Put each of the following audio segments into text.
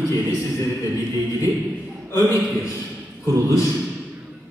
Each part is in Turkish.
Türkiye'de sizlerin de bildiği gibi örnek bir kuruluş.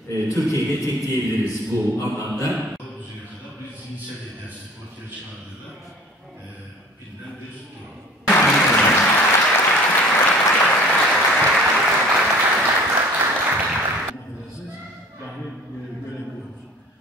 E, Türkiye'de tek diyebiliriz bu anlamda. e, e.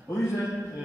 O yüzden e,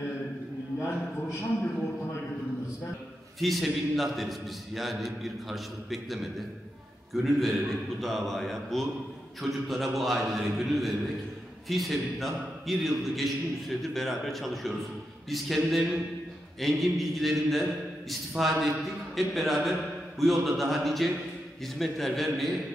yani konuşan bir ortama götürülmesi ben Fi sebilillah deriz biz. Yani bir karşılık beklemeden gönül vererek bu davaya, bu çocuklara, bu ailelere gönül vererek fi sebilillah bir yıldır geçkin bir süredir beraber çalışıyoruz. Biz kendilerinin engin bilgilerinden istifade ettik. Hep beraber bu yolda daha nice hizmetler vermeye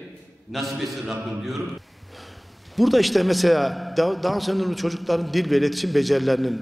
nasip etsin Rabbim diyorum. Burada işte mesela Down sendromlu çocukların dil ve iletişim becerilerinin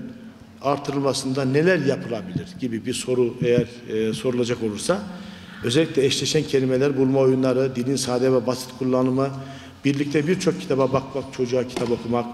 artırılmasında neler yapılabilir gibi bir soru eğer e, sorulacak olursa özellikle eşleşen kelimeler bulma oyunları, dilin sade ve basit kullanımı, birlikte birçok kitaba bakmak, çocuğa kitap okumak,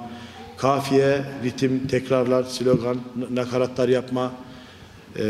kafiye, ritim, tekrarlar, slogan, nakaratlar yapma, e,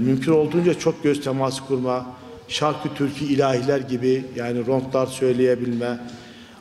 mümkün olduğunca çok göz teması kurma, şarkı, türkü, ilahiler gibi yani rondlar söyleyebilme,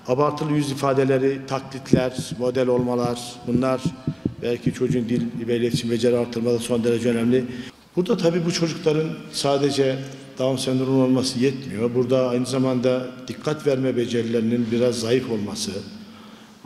abartılı yüz ifadeleri, taklitler, model olmalar bunlar belki çocuğun dil ve iletişim beceri artırmada son derece önemli. Burada tabii bu çocukların sadece Down sendromu olması yetmiyor. Burada aynı zamanda dikkat verme becerilerinin biraz zayıf olması,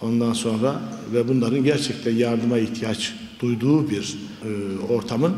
ondan sonra ve bunların gerçekten yardıma ihtiyaç duyduğu bir e, ortamın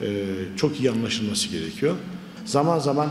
e, çok iyi anlaşılması gerekiyor. Zaman zaman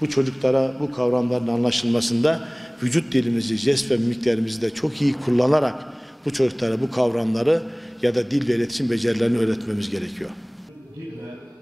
bu çocuklara bu kavramların anlaşılmasında vücut dilimizi, jest ve mimiklerimizi de çok iyi kullanarak bu çocuklara bu kavramları ya da dil ve iletişim becerilerini öğretmemiz gerekiyor.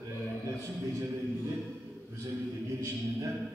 Ve iletişim becerileri özellikle gelişiminden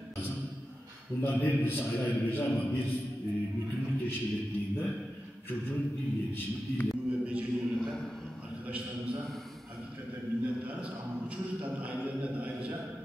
Bunların her birisi ayrı ayrı beceri ama bir e, bütünlük teşkil ettiğinde çocuğun dil gelişimi, dil ve beceri yöneten arkadaşlarımıza hakikaten minnettarız. Ama bu çocukların ailelerine de ayrıca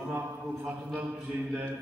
ama bu farkındalık düzeyinde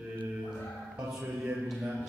e, söyleyebilme,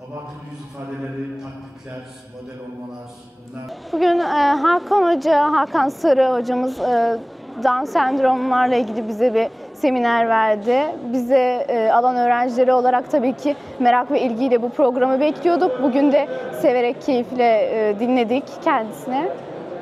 abartılı yüz ifadeleri, taklitler, model olmalar, bunlar Bugün e, Hakan Hoca, Hakan Sarı hocamız e, Down sendromlarla ilgili bize bir seminer verdi. Bize e, alan öğrencileri olarak tabii ki merak ve ilgiyle bu programı bekliyorduk. Bugün de severek, keyifle e, dinledik kendisini.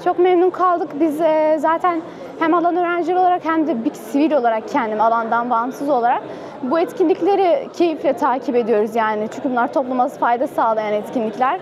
Çok memnun kaldık. Biz e, zaten hem alan öğrencileri olarak hem de bir sivil olarak kendim alandan bağımsız olarak bu etkinlikleri keyifle takip ediyoruz yani. Çünkü bunlar topluma fayda sağlayan etkinlikler.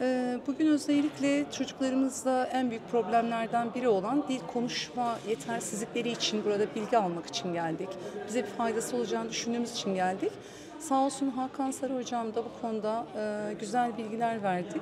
Ee, Bugün özellikle çocuklarımızda en büyük problemlerden biri olan dil konuşma yetersizlikleri için burada bilgi almak için geldik. Bize bir faydası olacağını düşündüğümüz için geldik. Sağ olsun Hakan Sarı hocam da bu konuda e, güzel bilgiler verdi.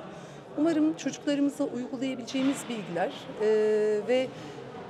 Umarım çocuklarımıza uygulayabileceğimiz bilgiler e, ve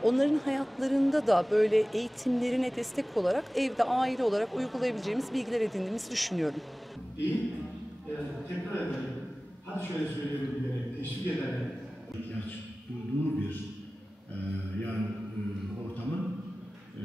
onların hayatlarında da böyle eğitimlerine destek olarak evde aile olarak uygulayabileceğimiz bilgiler edindiğimizi düşünüyorum. değil, yani tekrar edelim, hadi şöyle söyleyelim diyerek, teşvik ederek ihtiyaç duyduğu bir e, yani e, ortamın e,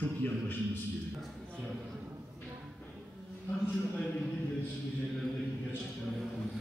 çok iyi anlaşılması gerekiyor. Hadi çocuklar ilgili iletişim becerilerindeki gerçekten yaptığımız